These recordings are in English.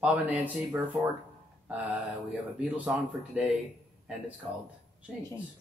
Bob and Nancy Burford. Uh, we have a Beatles song for today, and it's called Chains. Chains.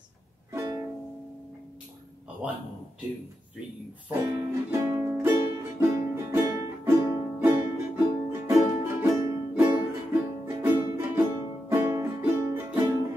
One, two, three, four.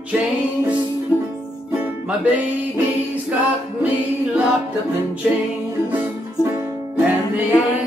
Chains, my baby's got me locked up in chains, and the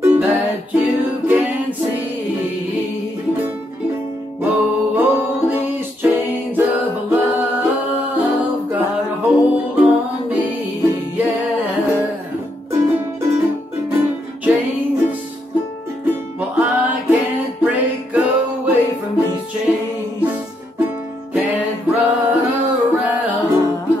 run around,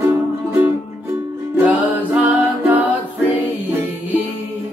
cause I'm not free.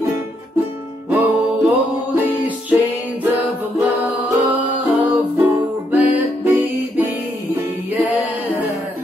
Whoa, these chains of love won't let me be, yeah.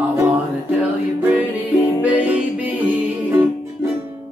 I wanna tell you, pretty baby,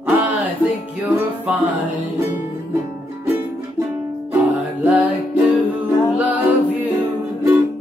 I think you're fine.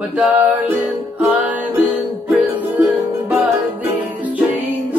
But darling, I'm in prison by these chains.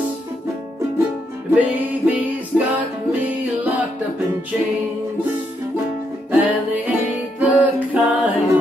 Baby's got me locked up in chains, and they ain't the kind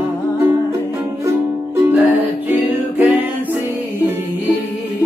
that you can see.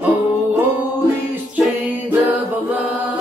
Oh, oh, these chains of love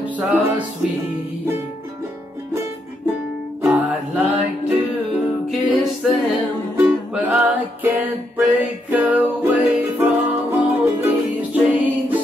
lips are sweet. I'd like to kiss them, but I can't break away from all these chains.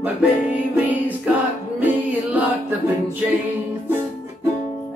My baby's got me locked up in chains,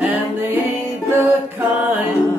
and they ain't the kind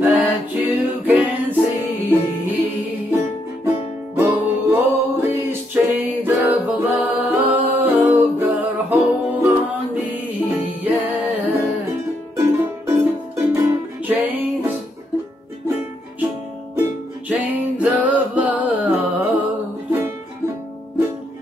that you can see. Oh, oh, these chains chains of love,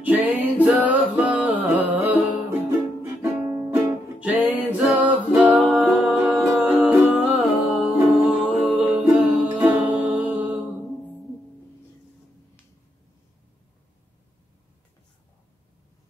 chains of love, chains of love.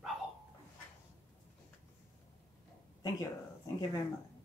Bravo. Thank you. Thank you very much.